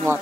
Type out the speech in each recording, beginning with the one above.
ngọt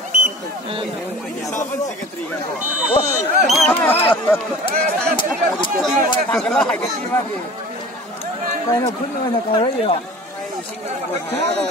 cái nó phun nó có đấy gì hả?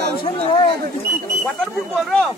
Cầu sinh rồi, quạt nó phun bột rồi.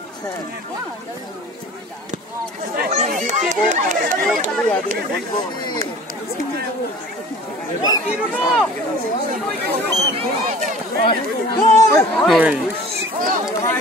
Ôi.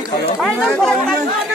Hello.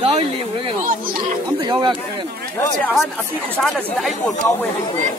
داولي ورجعنا عم تجاوب بس يا عاد أصيك وسعادة زدعيب والقوة هي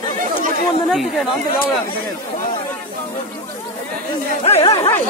وكون نتجنا عم تجاوب هاي هاي هاي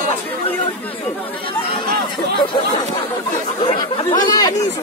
حبيبي حديث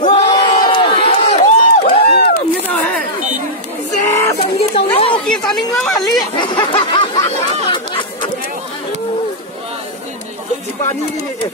पानी नहीं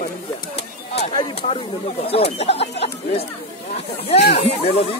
पानी Any party in the local Melody.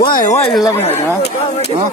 Why, why you loving her, huh? huh?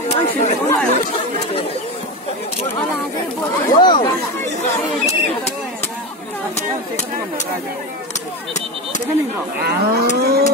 Wow!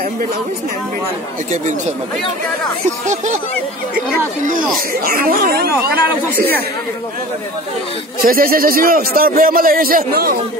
my umbrella? Where's my umbrella? I kept it inside my bag. Say, say, say, say, zero. Star player, Malay, yes, yeah. No.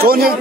Go on here.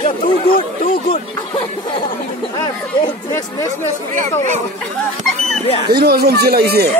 Yeah too good too good next next next Yeah. You know what's wrong with like here?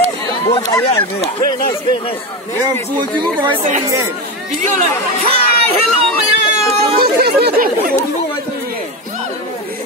very nice very nice Yeah, fool, you go my son here. video la hi hello maya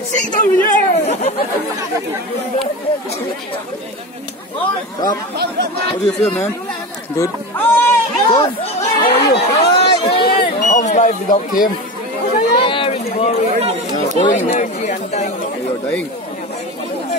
sing to me Stop. How do you feel, man? Good. Good. how are you? How's life without Kim? Boring. Oh, you're dying.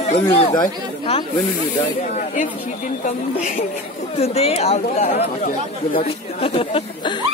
When will you die? Huh? When will you die? If he didn't come back today, I'll die. Okay, good luck.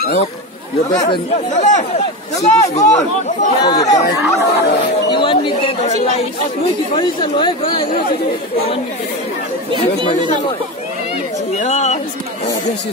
I hope your best friend see this video before you die. Uh, You want me dead or alive? You want me dead. where's my? Yeah. Oh, there she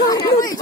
is.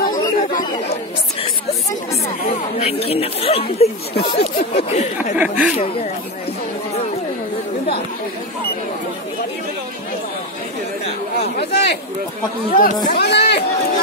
Fucking economist.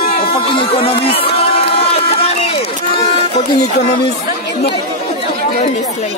A fucking economist. Fucking economist. No. gewoon misselijk.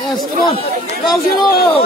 Yes, strop! Lauzino!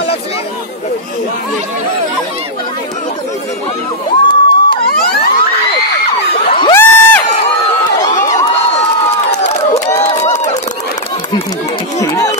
Woo!